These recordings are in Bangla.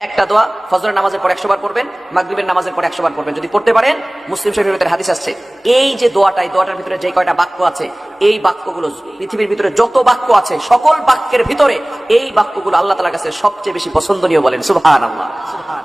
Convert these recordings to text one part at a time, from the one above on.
একটা দোয়া, ফজরের নামাজের পর একশো বার পড়বেন, মাগরিবের নামাজের পর একশো বার পড়বেন। যদি পড়তে পারেন, মুসলিম শরীফের হাদিস আসছে। এই যে দোয়াটা দোয়াটার ভিতরে যে কয়টা বাক্য আছে, এই বাক্যগুলো পৃথিবীর ভিতরে যত বাক্য আছে, সকল বাক্যের ভিতরে এই বাক্যগুলো আল্লাহ তালার কাছে সবচেয়ে বেশি পছন্দনীয় বলেন। সুবহান আল্লাহ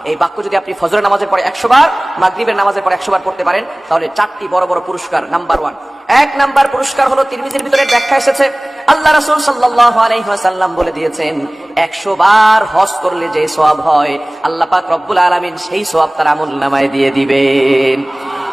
এই বাক্য যদি আপনি ফজরের নামাজের পরে একশো বার, মাগরিবের নামাজের পর একশো বার পড়তে পারেন, তাহলে চারটি বড় বড় পুরস্কার, নাম্বার ওয়ান। এক নাম্বার পুরস্কার হলো তিরমিজির ভিতরে ব্যাখ্যা এসেছে। আল্লাহ রাসূল সাল্লাল্লাহু আলাইহি ওয়াসাল্লাম বলে দিয়েছেন 100 বার হজ করলে যে সওয়াব হয়, আল্লাহ পাক রব্বুল আলামিন সেই সওয়াব তার আমলনামায় দিয়ে দিবেন।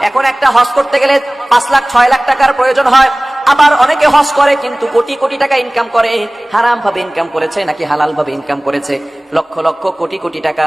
এখন একটা হজ করতে গেলে 5 লাখ 6 লাখ টাকার প্রয়োজন হয়। আবার অনেকে হজ করে কিন্তু কোটি কোটি টাকা ইনকাম করে। হারাম ভাবে ইনকাম করেছে নাকি হালাল ভাবে ইনকাম করেছে? লক্ষ লক্ষ, কোটি কোটি টাকা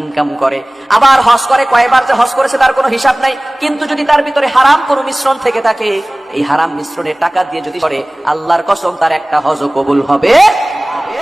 ইনকাম করে। আবার হজ করে কয়বার যে হজ করেছে তার কোনো হিসাব নাই। কিন্তু যদি তার ভিতরে হারাম কোনো মিশ্রণ থেকে থাকে, এই হারাম মিশ্রণের টাকা দিয়ে যদি করে, আল্লাহর কসম তার একটা হজও কবুল হবে।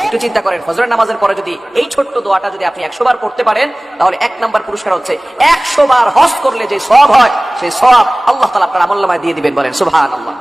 একটু চিন্তা করেন, ফজরের নামাজের পরে যদি এই ছোট্ট দোয়াটা যদি আপনি একশো বার করতে পারেন, তাহলে এক নাম্বার পুরস্কার হচ্ছে একশো বার হজ করলে যে সব হয় সেই সব আল্লাহ তালা আপনার আমল্লামায় দিয়ে দিবেন বলেন সুভান আল্লাহ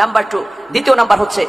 নাম্বার টু, দ্বিতীয় নাম্বার হচ্ছে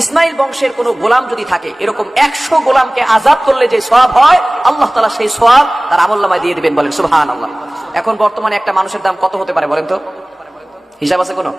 ইসমাইল বংশের কোন গোলাম যদি থাকে, এরকম একশো গোলামকে আজাদ করলে যে সব হয়, আল্লাহ তালা সেই সব তার আমল্লামায় দিয়ে দিবেন বলেন সুভান আল্লাহ এখন বর্তমানে একটা মানুষের দাম কত হতে পারে বলেন তো? হিসাব আছে কোনো?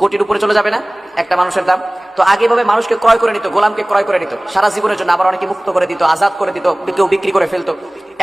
কোটির উপরে চলে যাবে না? একটা মানুষের দাম? তো আগে ভাবে মানুষকে ক্রয় করে নিত, গোলামকে ক্রয় করে নিত। সারা জীবনের জন্য আবার অনেকে মুক্ত করে দিত, আজাদ করে দিত, কেউ বিক্রি করে ফেলতো।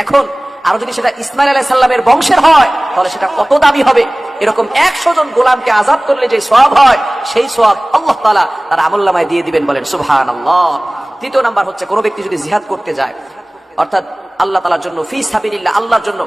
এখন আরও যদি সেটা ইসমাইল আলাহ সাল্লামের বংশের হয়, তাহলে সেটা কত দামি হবে? এরকম একশো জন গোলামকে আজাদ করলে যে সব হয়, সেই সব আল্লাহ তালা তার আমল্লামায় দিয়ে দিবেন বলেন সুবহান আল্লাহ তৃতীয় নাম্বার হচ্ছে, কোনো ব্যক্তি যদি জিহাদ করতে যায়, অর্থাৎ আল্লাহ তালার জন্য, ফি সাবিল্লাহ আল্লাহর জন্য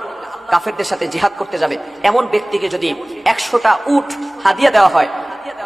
কাফেরদের সাথে জিহাদ করতে যাবে, এমন ব্যক্তিকে যদি একশোটা উট হাদিয়া দেওয়া হয়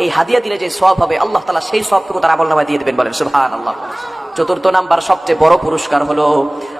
এই হাদিয়া দিলে যে সব হবে, আল্লাহ তালা সেই সবটুকু তার আমল নামায় দিয়ে দেবেন বলেন সুহান আল্লাহ চতুর্থ নাম্বার, সবচেয়ে বড় পুরস্কার হলো,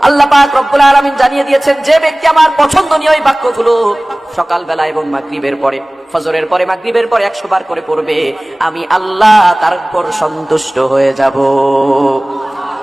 আল্লাহ পাক রব্বুল আলামিন জানিয়ে দিয়েছেন, যে ব্যক্তি আমার পছন্দনীয় এই বাক্যগুলো সকালবেলা এবং মাগরিবের পরে, ফজরের পরে, মাগরিবের পরে একশো বার করে পড়বে, আমি আল্লাহ তার উপর সন্তুষ্ট হয়ে যাব।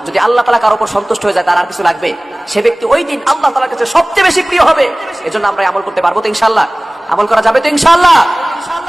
যদি আল্লাহ তালা কারোর সন্তুষ্ট হয়ে যায়, তার আর কিছু লাগবে? সে ব্যক্তি ওই দিন আল্লাহ তালার কাছে সবচেয়ে বেশি প্রিয় হবে। এজন্য আমরা আমল করতে পারব তো ইনশাল্লাহ আমল করা যাবে তো ইনশাল্লাহ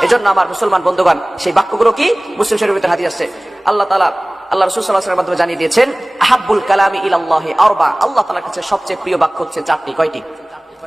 এজন্য আমার মুসলমান বন্ধুগণ, সেই বাক্যগুলো কি? মুসলিম শরীফের হাদিস আসছে আল্লাহ তালা আল্লাহ রসুল সাল্লাহ মাধ্যমে জানিয়ে দিয়েছেন আহাবুল কালামি ইলাল্লাহি আরবা আল্লাহ তালার কাছে সবচেয়ে প্রিয় বাক্য হচ্ছে চারটি। কয়টি?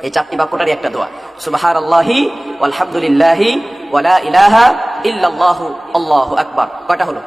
এই চারটি বাক্যটারই একটা দোয়া। সুবাহার আল্লাহি আলহামদুলিল্লাহি ওয়ালা ইলাহা ইল্লাল্লাহু আল্লাহু আকবার। কয়টা হলো?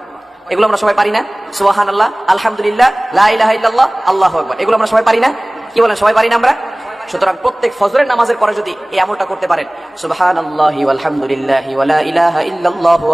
এগুলো আমরা সবাই পারি না? সুবাহান আল্লাহ আলহামদুলিল্লাহ, লা ইলাহা ইল্লাল্লাহ, আল্লাহু আকবার। এগুলো আমরা সবাই পারি না? কি বলেন, সবাই পারি না আমরা? সুতরাং প্রত্যেক ফজরের নামাজের পরে যদি এই আমলটা করতে পারেন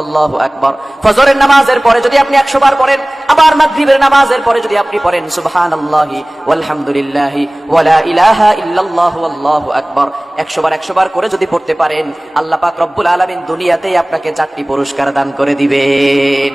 আল্লাহু আকবার। ফজরের নামাজের পরে যদি আপনি 100 বার পড়েন, আবার মাগরিবের নামাজের পরে যদি আপনি পড়েন, সুবহানাল্লাহি ওয়ালহামদুলিল্লাহি ওয়ালা ইলাহা ইল্লাল্লাহু আল্লাহু আকবার। 100 বার 100 বার করে যদি পড়তে পারেন, আল্লাহ পাক রব্বুল আলামিন দুনিয়াতেই আপনাকে চারটি পুরস্কার দান করে দিবেন।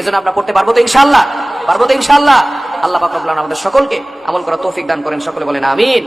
এজন্য আমরা পড়তে পারব তো ইনশাআল্লাহ? পারব তো ইনশাআল্লাহ? আল্লাহ পাক রব্বুল আলামিন আমাদের সকলকে আমল করা তৌফিক দান করেন, সকলে বলেন আমিন।